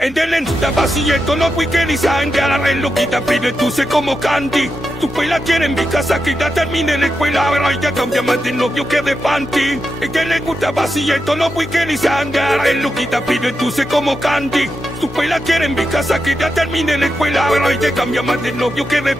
Endelen sta pasilletto no puoi che risande alla rello che da prima tu sei come canti Tu poi la tieni in casa che da termine le quella però ya cambiamo no più che de panti E che le gusta pasilletto no puoi che risande alla rello che da prima tu sei come canti Tu poi la tieni in casa che da termine le quella però ya cambiamo no più che de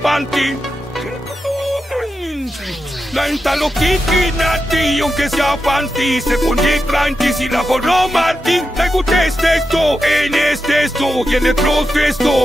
lo kiki nati, aunque sea panty Se pone cranky si la romantic Me gusta este esto, en este esto Y en el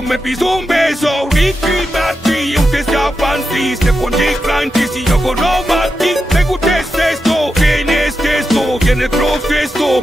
me piso un beso. Kiki nati, aunque sea panty Se pone cranky si yo romantic Me gusta este esto, en este esto Y en el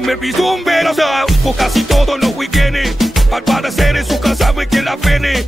me piso un beso. Por casi todos los weekends Al parecer en su casa ve que la pene.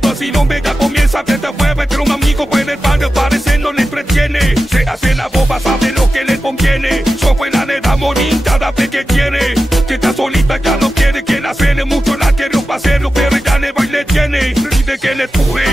Tú así no venga comienza te mueve Pero un amigo puede el padre parece no le entretiene hace la boba, sabe lo que le conviene. Su abuela le da fe que quiere Que está solita ya no quiere que la cene. Mucho la quiere un paseo pero ya le va y le tiene. Pide que le empuje,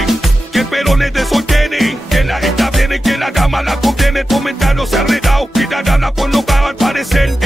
que el pelo le desordene. Que la gente viene, que la gama la contiene Comentarios redado, que la gana por lo que al parecer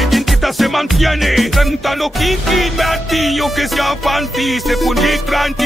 mantiene. Cántalo Kiki Martillo que sea panty Se pone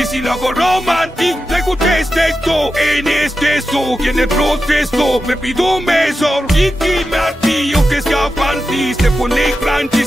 si lo hago romantic Le gusta este esto en este esto Y en el proceso. Me pido un beso Kiki Martillo que sea panty Se pone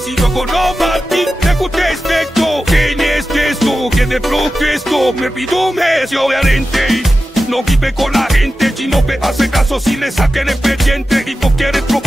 si lo hago romantic Le gusta este esto en este esto Y en el proceso. Me pido un beso Obviamente. No vive con la gente Si no me hace caso si le saquen el pendiente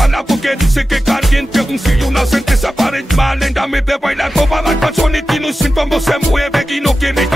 Probarla porque dice que caliente Un fillo, una sentencia para el mal Dame de bailar todas las canciones Y no siento cómo se mueve Y no quiere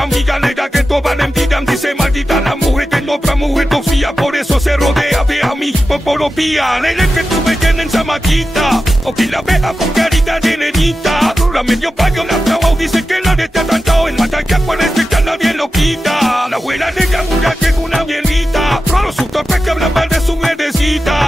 le da que toda la envidian Dice maldita la mujer que no otra mujer confía Por eso se rodea de amigos por días Nene que tú me tienes esa maquita O que la vea con carita de nenita. La medio payo la trabajo dice que la neta tanto En la que aparece ya nadie lo quita. La abuela negra jura que una bielita Raro su torpe que habla mal de su verdecita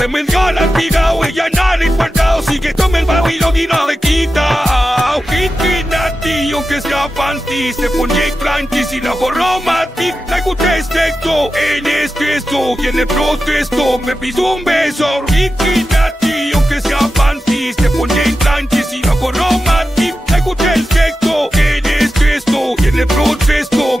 Remedió la vida o ella nada importa Sigue tome el bajo y no le quita. Kitty Nati, aunque sea panty Se pone cranky si la hago romantic gusta este esto, en este esto Y en el protesto me pido un beso. Kitty Nati, aunque sea panty Se pone cranky si la hago romantic gusta este esto, en este esto Y en el protesto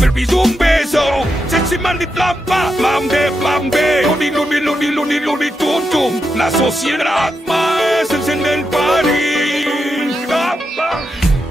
me pido un beso. Sexy man de plan B, plan Luni, luni, luni, luni, luni, La sociedad más enciende el party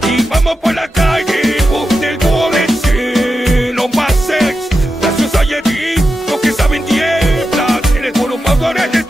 Y vamos por la calle, del colegio No más sex, la society Lo que saben tiembla El coro más de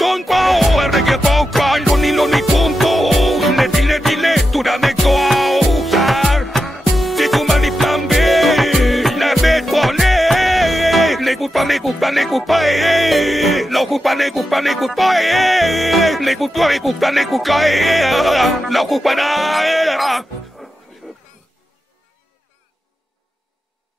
Le gusta, le gusta, le gusta, eh. Lo gusta, le gusta, le gusta, eh. Le gusta, le gusta, le gusta, eh. La gusta, eh